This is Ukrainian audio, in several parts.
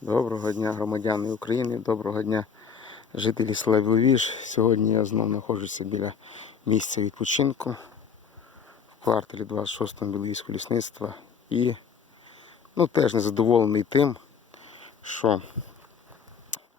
Доброго дня, громадяни України, доброго дня, жителі села. Сьогодні я знову знаходжуся біля місця відпочинку в кварталі 26-го Біловізького лісництва. І ну, теж незадоволений тим, що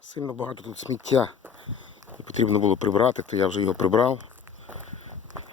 сильно багато тут сміття. І потрібно було прибрати, то я вже його прибрав.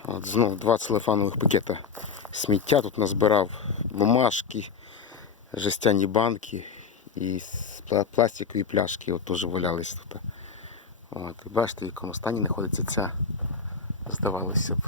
От знову два целефанових пакета сміття тут назбирав бумажки, жестяні банки і пластикові пляшки от теж валялись тут. От, бачите, в якому стані знаходиться ця, здавалося б,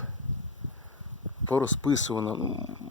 порозписувана.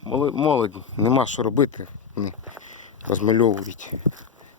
Ну, молодь, нема що робити, вони розмальовують.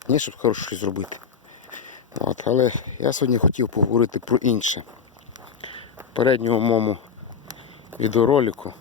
Ні, щоб хороше щось зробити. От, але я сьогодні хотів поговорити про інше. В передньому моєму відеоролику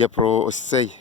я про ось цей,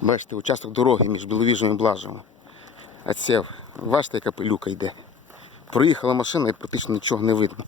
бачите, участок дороги між Біловіжем і Блажем. А це, бачите, яка пилюка йде. Проїхала машина і практично нічого не видно.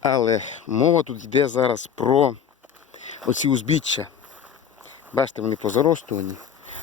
Але мова тут йде зараз про оці узбіччя. Бачите, вони позаростувані.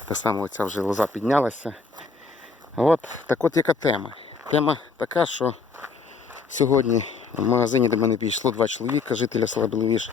Так само оця вже лоза піднялася. От так от яка тема. Тема така, що сьогодні в магазині до мене підійшло два чоловіка, жителя села Біловіж.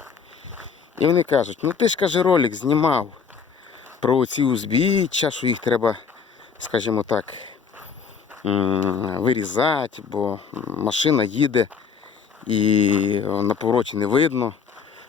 І вони кажуть, ну ти ж каже, ролик знімав про ці узбіччя, що їх треба, скажімо так, вирізати, бо машина їде і на повороті не видно.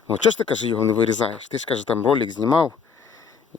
Ну, чого ж ти каже, його не вирізаєш? Ти ж каже, там ролик знімав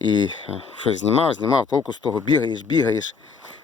і е, щось знімав, знімав, толку з того бігаєш, бігаєш,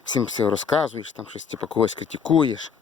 всім все розказуєш, там щось типу, когось критикуєш.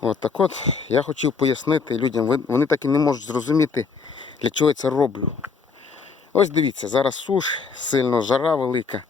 От так от я хотів пояснити людям, вони так і не можуть зрозуміти, для чого я це роблю. Ось дивіться, зараз суш, сильно жара велика.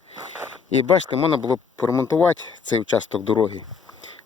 І бачите, можна було поремонтувати цей участок дороги,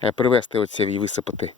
е, привезти оце і висипати.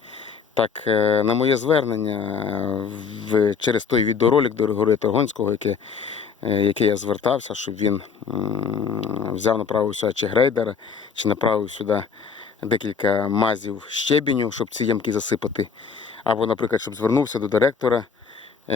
Так, е, на моє звернення через той відеоролик до Григорія Торгонського, яке, е, який я звертався, щоб він взяв, направив сюди чи грейдера, чи направив сюди декілька мазів щебеню, щоб ці ямки засипати. Або, наприклад, щоб звернувся до директора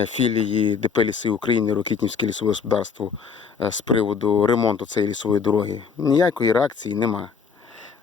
філії ДП Ліси України Рокітнівське лісове господарство е, з приводу ремонту цієї лісової дороги. Ніякої реакції нема.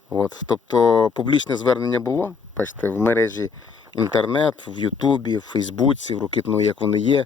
От, тобто публічне звернення було, бачите, в мережі інтернет, в Ютубі, в Фейсбуці, в Рокітного, як вони є,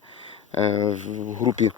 е, в групі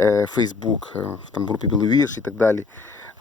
е, Фейсбук, е, в групі Біловірш і так далі.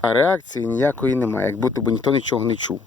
А реакції ніякої немає, як будто б ніхто нічого не чув.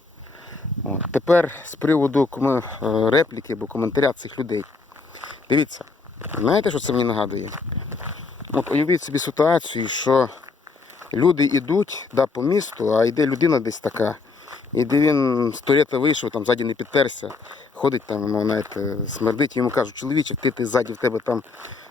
От. Тепер з приводу е, репліки або коментаря цих людей. Дивіться, знаєте, що це мені нагадує? От уявіть собі ситуацію, що люди йдуть да, по місту, а йде людина десь така. І де він з турета вийшов, там ззаді не підтерся, ходить там, знаєте, смердить, йому кажуть, чоловіче, ти, ти ззаді в тебе там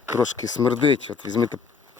трошки смердить, от візьми, ти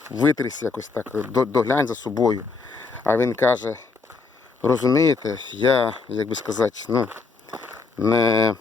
витрись якось так, доглянь за собою. А він каже, розумієте, я, як би сказати, ну, не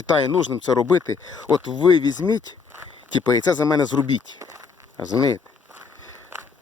вважаю нужним це робити. От ви візьміть, типу, і це за мене зробіть. Розумієте?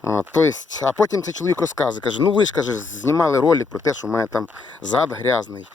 А, то есть, а потім цей чоловік розказує, каже, ну ви ж каже, знімали ролик про те, що в мене там зад грязний.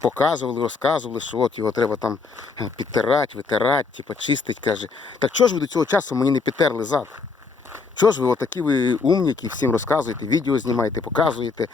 Показували, розказували, що от його треба там е, підтирати, витирати, типу, чистити. Каже, так чого ж ви до цього часу мені не підтерли зад? Чого ж ви отакі ви умніки, всім розказуєте, відео знімаєте, показуєте,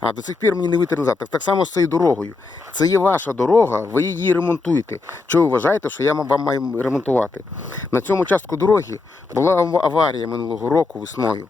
а до цих пір мені не витерли зад. Так, само з цією дорогою. Це є ваша дорога, ви її ремонтуєте. Чого ви вважаєте, що я вам маю ремонтувати? На цьому частку дороги була аварія минулого року весною.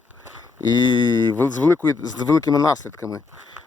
І з, великою, з великими наслідками.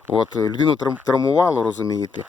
От, людину трав- травмувало, розумієте.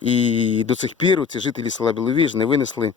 І до цих пір ці жителі села Біловіж не винесли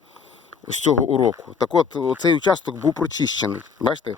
ось цього уроку. Так от, цей участок був прочищений. Бачите?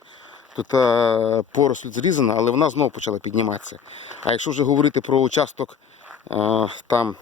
Тут е, поросль зрізана, але вона знову почала підніматися. А якщо вже говорити про участок е, там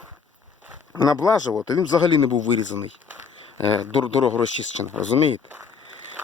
на Блажево, то він взагалі не був вирізаний. Е, дор- дорога розчищена, розумієте?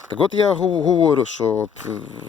Так от я говорю, що от,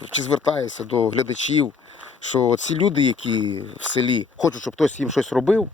чи звертаюся до глядачів, що ці люди, які в селі хочуть, щоб хтось їм щось робив,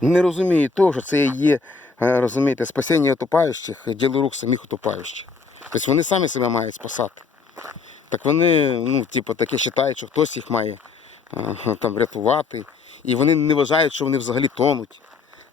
не розуміють того, що це є, розумієте, спасіння утопаючих, діло рук самих утопаючих. Тобто вони самі себе мають спасати. Так вони, ну, типу, таке вважають, що хтось їх має е, там рятувати. І вони не вважають, що вони взагалі тонуть.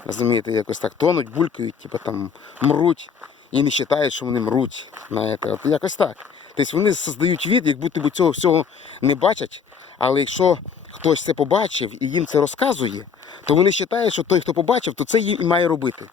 Розумієте, якось так тонуть, булькають, типу, там мруть. і не вважають, що вони мруть. Знаєте, от якось так. Тобто вони создають від, як будто би цього всього не бачать, але якщо хтось це побачив і їм це розказує, то вони вважають, що той, хто побачив, то це їм і має робити.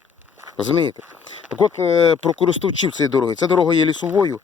Розумієте? Так от е, про користувачів цієї дороги. Ця дорога є лісовою,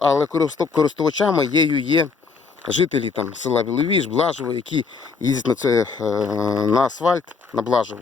але користувачами її є жителі там, села Біловіж, Блажево, які їздять на, це, е, на асфальт, на Блажево.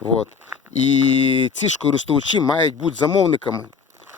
От. І ці ж користувачі мають бути замовниками.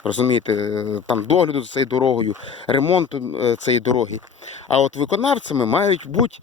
Розумієте, е, там догляду за цією дорогою, ремонту цієї дороги. А от виконавцями мають бути,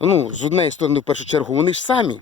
ну, з однієї сторони, в першу чергу, вони ж самі.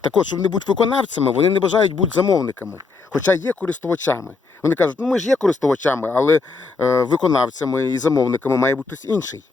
Так от, щоб не бути виконавцями, вони не бажають бути замовниками, хоча є користувачами. Вони кажуть, ну ми ж є користувачами, але е, виконавцями і замовниками має бути хтось інший.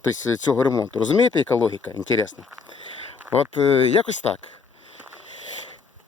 Тобто цього ремонту. Розумієте, яка логіка? Інтересно. От е, якось так.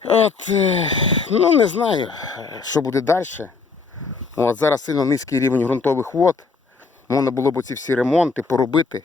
От, е, ну не знаю, е, що буде далі. От, зараз сильно низький рівень ґрунтових вод. Можна було б ці всі ремонти поробити.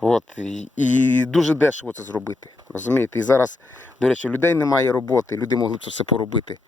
От, і, і дуже дешево це зробити. Розумієте? І зараз, до речі, людей немає роботи, люди могли б це все поробити.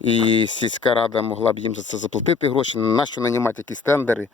І сільська рада могла б їм за це заплатити гроші, на що нанімати якісь тендери.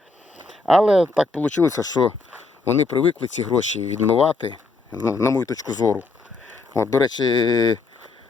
Але так вийшло, що вони привикли ці гроші відмивати, ну, на мою точку зору. От, до речі,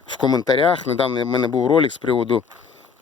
в коментарях недавно в мене був ролик з приводу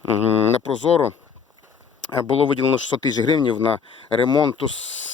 на Прозоро. Було виділено 600 тисяч гривень на ремонт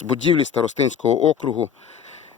будівлі Старостинського округу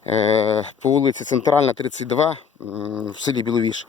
е, по вулиці Центральна, 32 в селі Біловіж.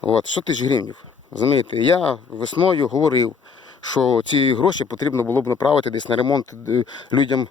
От, 600 тисяч гривень. Розумієте, я весною говорив, що ці гроші потрібно було б направити десь на ремонт е, людям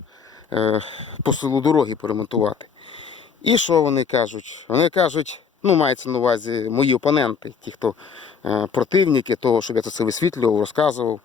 е, по селу дороги поремонтувати. І що вони кажуть? Вони кажуть, ну мається на увазі мої опоненти, ті, хто противники того, щоб я це все висвітлював, розказував.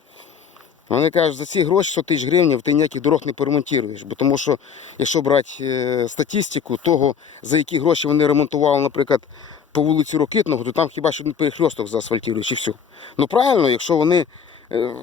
Вони кажуть, за ці гроші 100 тисяч гривень ти ніяких дорог не поремонтуєш. Бо тому що, якщо брати е, статистику того, за які гроші вони ремонтували, наприклад, по вулиці Рокитного, то там хіба що один перехльосток заасфальтуєш і все. Ну правильно, якщо вони е,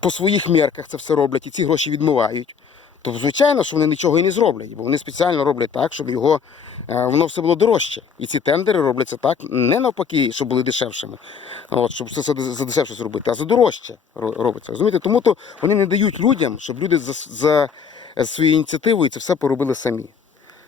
по своїх мерках це все роблять і ці гроші відмивають, то звичайно, що вони нічого і не зроблять, бо вони спеціально роблять так, щоб його е, воно все було дорожче. І ці тендери робляться так, не навпаки, щоб були дешевшими, от, щоб це за- дешевше зробити, а за дорожче робиться. Розумієте? Тому то вони не дають людям, щоб люди за, за своєю ініціативою це все поробили самі.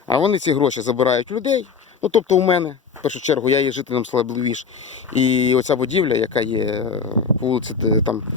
А вони ці гроші забирають людей. Ну, тобто у мене, в першу чергу, я є жителем села Блевіж. І оця будівля, яка є е, по вулиці е, там, е,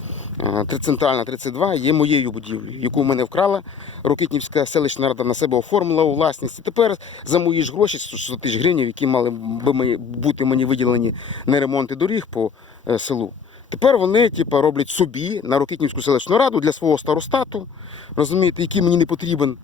центральна 32, є моєю будівлею, яку в мене вкрала Рокитнівська селищна рада на себе оформила у власність. І тепер за мої ж гроші 100 тисяч гривень, які мали би бути мені виділені на ремонти доріг по е, селу. Тепер вони типу, роблять собі на Рокитнівську селищну раду для свого старостату, розумієте, який мені не потрібен.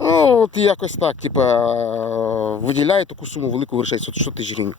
Ну, от якось так, типа, виділяє таку суму велику грошей 100 тисяч гривень.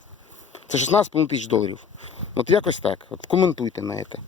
Це 16,5 тисяч доларів. От якось так. От коментуйте на це.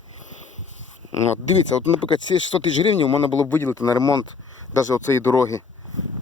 От, дивіться, от, наприклад, ці 600 тисяч гривень мене було б виділити на ремонт навіть оцієї дороги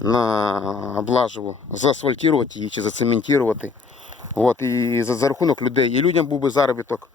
на Блажево, заасфальтувати її чи зацементувати. От, і за, за рахунок людей. І людям був би заробіток.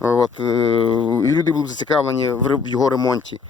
От, е, і люди були б зацікавлені в його ремонті.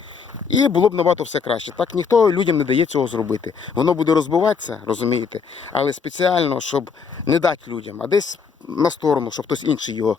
І було б набагато все краще. Так ніхто людям не дає цього зробити. Воно буде розбиватися, розумієте, але спеціально, щоб не дати людям, а десь на сторону, щоб хтось інший його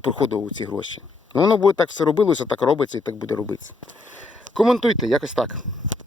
приходив у ці гроші. Ну, воно буде так все робилося, так робиться і так буде робитися. Коментуйте, якось так.